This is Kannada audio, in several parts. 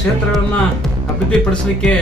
ಕ್ಷೇತ್ರಗಳನ್ನ ಅಭಿವೃದ್ಧಿಪಡಿಸಲಿಕ್ಕೆ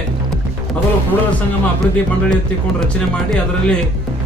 ಮೊದಲು ಕೂಡಲ ಸಂಗಮ ಅಭಿವೃದ್ಧಿ ಮಂಡಳಿ ಎತ್ತಿಕೊಂಡು ರಚನೆ ಮಾಡಿ ಅದರಲ್ಲಿ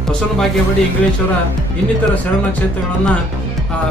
ಬಸವನ ಭಾಗ್ಯವಾಡಿ ಇಂಗ್ಲೇಶ್ವರ ಇನ್ನಿತರ ಶರಣ ಕ್ಷೇತ್ರಗಳನ್ನ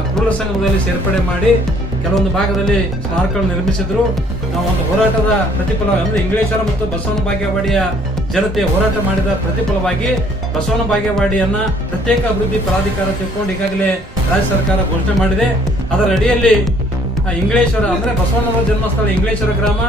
ಕೂಡಲ ಸಂಗಮದಲ್ಲಿ ಸೇರ್ಪಡೆ ಮಾಡಿ ಕೆಲವೊಂದು ಭಾಗದಲ್ಲಿ ಸ್ಮಾರಕಗಳನ್ನು ನಿರ್ಮಿಸಿದ್ರು. ನಾವು ಒಂದು ಹೋರಾಟದ ಪ್ರತಿಫಲ ಅಂದ್ರೆ ಇಂಗ್ಲೇಶ್ವರ ಮತ್ತು ಬಸವನ ಭಾಗ್ಯವಾಡಿಯ ಜನತೆ ಹೋರಾಟ ಮಾಡಿದ ಪ್ರತಿಫಲವಾಗಿ ಬಸವನ ಭಾಗ್ಯವಾಡಿಯನ್ನ ಪ್ರತ್ಯೇಕ ಅಭಿವೃದ್ಧಿ ಪ್ರಾಧಿಕಾರ ತಿಳ್ಕೊಂಡು ಈಗಾಗಲೇ ರಾಜ್ಯ ಸರ್ಕಾರ ಘೋಷಣೆ ಮಾಡಿದೆ. ಅದರ ಅಡಿಯಲ್ಲಿ ಇಂಗ್ಲೇಶ್ವರ ಅಂದ್ರೆ ಬಸವಣ್ಣವರ ಜನ್ಮಸ್ಥಳ, ಇಂಗ್ಲೇಶ್ವರ ಗ್ರಾಮ.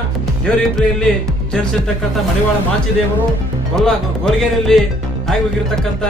ದೇವರಿಬ್ರೆಯಲ್ಲಿ ಜನಿಸಿರ್ತಕ್ಕಂಥ ಮಡಿವಾಳ ಮಾಚಿದೇವರು, ಗೊಲ್ಲ, ಗೋಲ್ಗೇರಿಯಲ್ಲಿ ಆಗಿರ್ತಕ್ಕಂಥ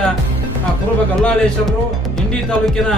ಕುರುಬ ಗಲ್ಲಾಳೇಶ್ವರರು ಇಂಡಿ ತಾಲೂಕಿನ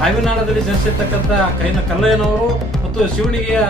ಹಾವಿನಾಳದಲ್ಲಿ ಜನಿಸಿರ್ತಕ್ಕಂಥ ಕೈನ ಕಲ್ಲಯ್ಯನವರು ಮತ್ತು ಶಿವಣಿಗೆಯ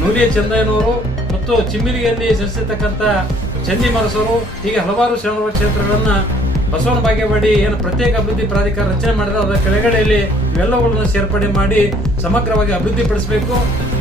ನೂಲಿಯ ಚಂದಯ್ಯನವರು ಮತ್ತು ಚಿಮ್ಮಿಲಿಗೆಯಲ್ಲಿ ಜನಿಸಿರ್ತಕ್ಕಂಥ ಚಂದಿ ಮರಸರು ಹೀಗೆ ಹಲವಾರು ಶರಣ ಕ್ಷೇತ್ರಗಳನ್ನ ಬಸವನ ಭಾಗ್ಯವಾಡಿ ಏನು ಪ್ರತ್ಯೇಕ ಅಭಿವೃದ್ಧಿ ಪ್ರಾಧಿಕಾರ ರಚನೆ ಮಾಡಿದ್ರೆ ಅದರ ಕೆಳಗಡೆಯಲ್ಲಿ ಇವೆಲ್ಲವುಗಳನ್ನು ಸೇರ್ಪಡೆ ಮಾಡಿ ಸಮಗ್ರವಾಗಿ ಅಭಿವೃದ್ಧಿಪಡಿಸಬೇಕು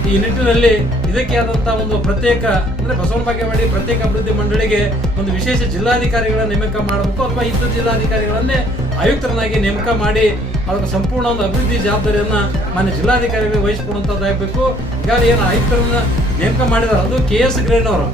ಈ ನಿಟ್ಟಿನಲ್ಲಿ ಇದಕ್ಕೆ ಆದಂತಹ ಒಂದು ಪ್ರತ್ಯೇಕ, ಅಂದ್ರೆ ಬಸವನ ಭಾಗ್ಯವಾಡಿ ಪ್ರತ್ಯೇಕ ಅಭಿವೃದ್ಧಿ ಮಂಡಳಿಗೆ ಒಂದು ವಿಶೇಷ ಜಿಲ್ಲಾಧಿಕಾರಿಗಳನ್ನ ನೇಮಕ ಮಾಡಬೇಕು ಅಥವಾ ಇತರ ಜಿಲ್ಲಾಧಿಕಾರಿಗಳನ್ನೇ ಆಯುಕ್ತರನ್ನಾಗಿ ನೇಮಕ ಮಾಡಿ ಅದಕ್ಕೆ ಸಂಪೂರ್ಣ ಒಂದು ಅಭಿವೃದ್ಧಿ ಜವಾಬ್ದಾರಿಯನ್ನ ಮಾನ್ಯ ಜಿಲ್ಲಾಧಿಕಾರಿಗಳಿಗೆ ವಹಿಸಿಕೊಡುವಂಥದ್ದಾಗಬೇಕು ಈಗಾಗಲೇ ಏನು ಆಯುಕ್ತರನ್ನ ನೇಮಕ ಮಾಡಿದಾರೆ, ಅದು ಕೆ ಎಸ್ ಗ್ರೇಡ್ ಅವರು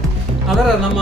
ಅದರ ನಮ್ಮ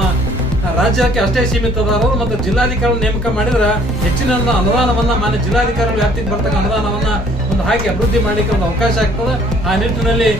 ರಾಜ್ಯಕ್ಕೆ ಅಷ್ಟೇ ಸೀಮಿತದವರು ಮತ್ತು ಜಿಲ್ಲಾಧಿಕಾರಿ ನೇಮಕ ಮಾಡಿದ್ರೆ ಹೆಚ್ಚಿನ ಅನುದಾನವನ್ನ ಮಾನ್ಯ ಜಿಲ್ಲಾಧಿಕಾರಿ ವ್ಯಾಪ್ತಿಗೆ ಬರ್ತಕ್ಕ ಅನುದಾನವನ್ನ ಒಂದು ಹಾಕಿ ಅಭಿವೃದ್ಧಿ ಮಾಡಲಿಕ್ಕೆ ಒಂದು ಅವಕಾಶ ಆಗ್ತದೆ. ಆ ನಿಟ್ಟಿನಲ್ಲಿ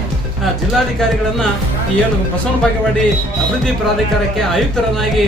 ಜಿಲ್ಲಾಧಿಕಾರಿಗಳನ್ನ ಈ ಏನು ಬಸವನ ಭಾಗ್ಯವಾಡಿ ಅಭಿವೃದ್ಧಿ ಪ್ರಾಧಿಕಾರಕ್ಕೆ ಆಯುಕ್ತರನ್ನಾಗಿ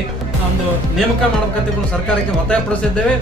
ಒಂದು ನೇಮಕ ಮಾಡಬೇಕಂತ ಸರ್ಕಾರಕ್ಕೆ ಒತ್ತಾಯಪಡಿಸಿದ್ದೇವೆ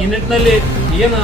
ಈ ನಿಟ್ಟಿನಲ್ಲಿ ಏನು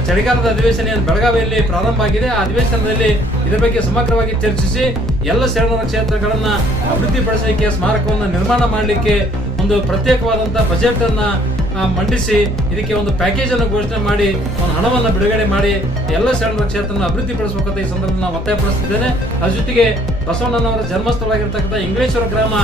ಚಳಿಗಾಲದ ಅಧಿವೇಶನ ಬೆಳಗಾವಿಯಲ್ಲಿ ಪ್ರಾರಂಭ ಆಗಿದೆ. ಆ ಅಧಿವೇಶನದಲ್ಲಿ ಇದರ ಬಗ್ಗೆ ಸಮಗ್ರವಾಗಿ ಚರ್ಚಿಸಿ ಎಲ್ಲ ಶರಣರ ಕ್ಷೇತ್ರಗಳನ್ನು ಅಭಿವೃದ್ಧಿಪಡಿಸಲಿಕ್ಕೆ ಸ್ಮಾರಕವನ್ನು ನಿರ್ಮಾಣ ಮಾಡಲಿಕ್ಕೆ ಒಂದು ಪ್ರತ್ಯೇಕವಾದಂಥ ಬಜೆಟ್ ಅನ್ನ ಆ, ಮಂಡಿಸಿ ಇದಕ್ಕೆ ಒಂದು ಪ್ಯಾಕೇಜ್ ಅನ್ನು ಘೋಷಣೆ ಮಾಡಿ, ಒಂದು ಹಣವನ್ನು ಬಿಡುಗಡೆ ಮಾಡಿ, ಎಲ್ಲ ಶರಣರ ಕ್ಷೇತ್ರನ ಅಭಿವೃದ್ಧಿಪಡಿಸಬೇಕಂತ ಈ ಸಂದರ್ಭದಲ್ಲಿ ನಾನು ಒತ್ತಾಯಪಡಿಸಿದ್ದೇನೆ ಅದ್ರ ಜೊತೆಗೆ ಬಸವಣ್ಣನವರ ಜನ್ಮಸ್ಥಳವಾಗಿರ್ತಕ್ಕಂಥ ಇಂಗ್ಲೇಶ್ವರ ಗ್ರಾಮ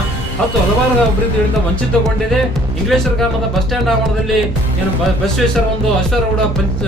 ಹತ್ತು ಹಲವಾರು ಅಭಿವೃದ್ಧಿಗಳಿಂದ ವಂಚಿತಗೊಂಡಿದೆ. ಇಂಗ್ಲೇಶ್ವರ ಗ್ರಾಮದ ಬಸ್ ಸ್ಟ್ಯಾಂಡ್ ಆವರಣದಲ್ಲಿ ಏನು ಬಸವೇಶ್ವರ ಒಂದು ಅಶ್ವರೂಢ ಪಂಚ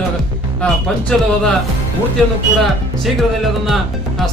ಪಂಚಲವಾದ ಮೂರ್ತಿಯನ್ನು ಕೂಡ ಶೀಘ್ರದಲ್ಲಿ ಅದನ್ನ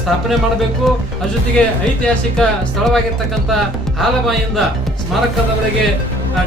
ಸ್ಥಾಪನೆ ಮಾಡಬೇಕು. ಅದ್ರ ಜೊತೆಗೆ ಐತಿಹಾಸಿಕ ಸ್ಥಳವಾಗಿರ್ತಕ್ಕಂಥ ಹಾಲಬಾಯಿಯಿಂದ ಸ್ಮಾರಕದವರೆಗೆ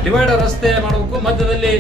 ಡಿವೈಡರ್ ರಸ್ತೆ ಮಾಡಬೇಕು. ಮಧ್ಯದಲ್ಲಿ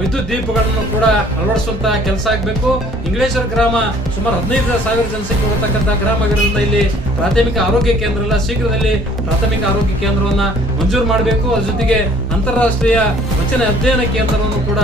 ವಿದ್ಯುತ್ ದೀಪಗಳನ್ನು ಕೂಡ ಅಳವಡಿಸುವಂತಹ ಕೆಲಸ ಆಗಬೇಕು. ಇಂಗ್ಲೇಶ್ವರ ಗ್ರಾಮ ಸುಮಾರು ಹದಿನೈದು ಸಾವಿರ ಜನಸಂಖ್ಯೆ ಇರತಕ್ಕಂಥ ಗ್ರಾಮಗಳಿಂದ ಇಲ್ಲಿ ಪ್ರಾಥಮಿಕ ಆರೋಗ್ಯ ಕೇಂದ್ರ ಇಲ್ಲ. ಶೀಘ್ರದಲ್ಲಿ ಪ್ರಾಥಮಿಕ ಆರೋಗ್ಯ ಕೇಂದ್ರವನ್ನ ಮಂಜೂರು ಮಾಡಬೇಕು. ಅದ್ರ ಜೊತೆಗೆ ಅಂತಾರಾಷ್ಟ್ರೀಯ ವಚನ ಅಧ್ಯಯನ ಕೇಂದ್ರವನ್ನು ಕೂಡ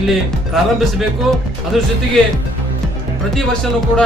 ಇಲ್ಲಿ ಪ್ರಾರಂಭಿಸಬೇಕು. ಅದ್ರ ಜೊತೆಗೆ ಪ್ರತಿ ವರ್ಷನೂ ಕೂಡ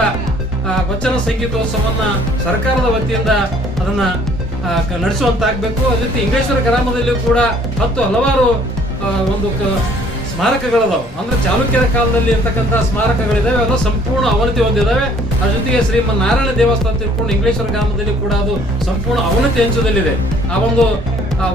ವಚನ ಸಂಗೀತೋತ್ಸವವನ್ನ ಸರ್ಕಾರದ ವತಿಯಿಂದ ಅದನ್ನ ನಡೆಸುವಂತಾಗಬೇಕು. ಜೊತೆ ಇಂಗ್ಲೇಶ್ವರ ಗ್ರಾಮದಲ್ಲಿಯೂ ಕೂಡ ಹತ್ತು ಹಲವಾರು ಒಂದು ಸ್ಮಾರಕಗಳದಾವೆ. ಅಂದ್ರೆ ಚಾಲುಕ್ಯರ ಕಾಲದಲ್ಲಿ ಇರ್ತಕ್ಕಂಥ ಸ್ಮಾರಕಗಳಿದಾವೆ. ಅದು ಸಂಪೂರ್ಣ ಅವನತಿ ಹೊಂದಿದ್ದಾವೆ ಅದ್ರ ಜೊತೆಗೆ ಶ್ರೀಮನ್ ನಾರಾಯಣ ದೇವಸ್ಥಾನ ತಿಳ್ಕೊಂಡು ಇಂಗ್ಲೇಶ್ವರ ಗ್ರಾಮದಲ್ಲಿ ಕೂಡ ಅದು ಸಂಪೂರ್ಣ ಅವನತಿ ಹೆಂಚದಲ್ಲಿದೆ ಆ ಒಂದು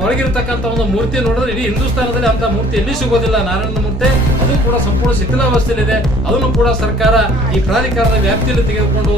ಒಳಗಿರ್ತಕ್ಕಂಥ ಒಂದು ಮೂರ್ತಿ ನೋಡಿದ್ರೆ ಇಡೀ ಹಿಂದೂಸ್ತಾನದಲ್ಲಿ ಅಂತ ಮೂರ್ತಿ ಎಲ್ಲಿ ಸಿಗೋದಿಲ್ಲ ನಾರಾಯಣ ಮೂರ್ತಿ. ಅದು ಕೂಡ ಸಂಪೂರ್ಣ ಶಿಥಿಲಾವಸ್ಥೆಯಲ್ಲಿದೆ. ಅದನ್ನು ಕೂಡ ಸರ್ಕಾರ ಈ ಪ್ರಾಧಿಕಾರದ ವ್ಯಾಪ್ತಿಯಲ್ಲಿ ತೆಗೆದುಕೊಂಡು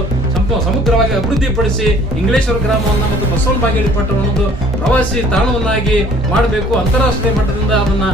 ಸಮಗ್ರವಾಗಿ ಅಭಿವೃದ್ಧಿಪಡಿಸಿ ಇಂಗ್ಲೇಶ್ವರ ಗ್ರಾಮವನ್ನು ಮತ್ತು ಬಸವನ ಬಾಗೇಡಿ ಒಂದು ಪ್ರವಾಸಿ ತಾಣವನ್ನಾಗಿ ಮಾಡಬೇಕು. ಅಂತಾರಾಷ್ಟ್ರೀಯ ಮಟ್ಟದಿಂದ ಅದನ್ನ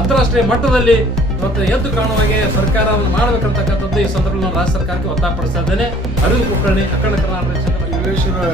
ಅಂತಾರಾಷ್ಟ್ರೀಯ ಮಟ್ಟದಲ್ಲಿ ಮತ್ತು ಎದ್ದು ಕಾಣುವಾಗೆ ಸರ್ಕಾರ ಅದನ್ನು ಮಾಡಬೇಕಂತಕ್ಕಂಥದ್ದು ಈ ಸಂದರ್ಭದಲ್ಲಿ ರಾಜ್ಯ ಸರ್ಕಾರಕ್ಕೆ ಒತ್ತಾಯಪಡಿಸ್ತಾ ಇದ್ದೇನೆ. ಅರಿವು ಕುಲಕರ್ಣಿ, ಅಖಂಡ ಕರ್ನಾಟಕ ಇಂಗ್ಲೇಶ್ವರ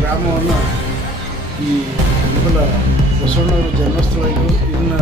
ಗ್ರಾಮವನ್ನು ಈ ಮೊದಲ ಬಸವಣ್ಣವರ ಜನ್ಮಸ್ಥಳ ಇದು. ಇದನ್ನ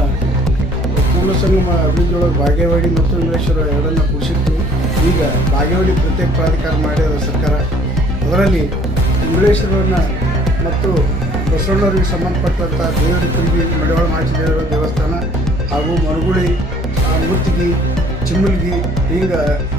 ಪೂರ್ಣ ಸಂಗಮ ಅಭಿವೃದ್ಧಿಯೊಳಗೆ ಬಾಗೇವಾಡಿ ಮತ್ತು ಮಹೇಶ್ವರ ಎರಡನ್ನ ಕೂಡಿಸಿತ್ತು ಈಗ ಬಾಗೇವಾಡಿ ಪ್ರತ್ಯೇಕ ಪ್ರಾಧಿಕಾರ ಮಾಡಿದ ಸರ್ಕಾರ. ಅದರಲ್ಲಿ ಇಂಗ್ಲೇಶ್ವರನ ಮತ್ತು ಬಸವಣ್ಣವರಿಗೆ ಸಂಬಂಧಪಟ್ಟಂಥ ದೇವರಿಕರಿಗೆ ಮಡಿವಾಳ ಮಾಚಿದೇವರ ದೇವಸ್ಥಾನ ಹಾಗೂ ಮರುಗುಳಿ ಆ, ಮುತ್ತಿಗಿ ಚಿಮ್ಮಲ್ಗಿ ಈಗ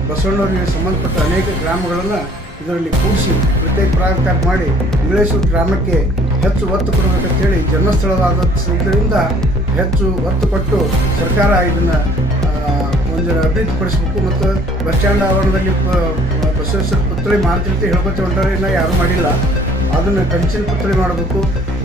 ಬಸವಣ್ಣವರಿಗೆ ಸಂಬಂಧಪಟ್ಟ ಅನೇಕ ಗ್ರಾಮಗಳನ್ನು ಇದರಲ್ಲಿ ಕೂಡಿಸಿ ಪ್ರತ್ಯೇಕ ಪ್ರಾಧಿಕಾರ ಮಾಡಿ ಇಂಗ್ಲೇಶ್ವರ ಗ್ರಾಮಕ್ಕೆ ಹೆಚ್ಚು ಒತ್ತು ಕೊಡಬೇಕಂತೇಳಿ ಜನ್ಮಸ್ಥಳವಾದ್ದರಿಂದ ಹೆಚ್ಚು ಒತ್ತು ಕೊಟ್ಟು ಸರ್ಕಾರ ಇದನ್ನು ಒಂದು ಅಭಿವೃದ್ಧಿಪಡಿಸಬೇಕು ಮತ್ತು ಬಸ್ ಸ್ಟ್ಯಾಂಡ್ ಆವರಣದಲ್ಲಿ ಬಸವೇಶ್ವರ ಬಸವೇಶ್ವರ ಪುತ್ಥಳಿ ಅಂತ ಹೇಳ್ಕೊತ ಹೊಂಟಾರೆ, ಇನ್ನೂ ಯಾರೂ ಮಾಡಿಲ್ಲ. ಅದನ್ನು ಕಂಚಿನ ಪುತ್ರಿ ಮಾಡಬೇಕು.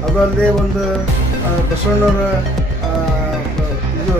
ಅದಲ್ಲದೆ ಒಂದು ಬಸವಣ್ಣವರ ಇದು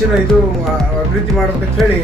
ಹೆಚ್ಚಿನ ಇದು ಅಭಿವೃದ್ಧಿ ಮಾಡಬೇಕಂತ ಹೇಳಿ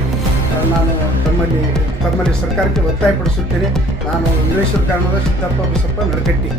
ನಾನು ತಮ್ಮಲ್ಲಿ ತಮ್ಮಲ್ಲಿ ಸರ್ಕಾರಕ್ಕೆ ಒತ್ತಾಯಪಡಿಸುತ್ತೇನೆ. ನಾನು ಇಂಗ್ಲೇಶ್ವರ ಗ್ರಾಮದ ಸಿದ್ದಪ್ಪ ಬಸಪ್ಪ ನಡಕಟ್ಟಿ.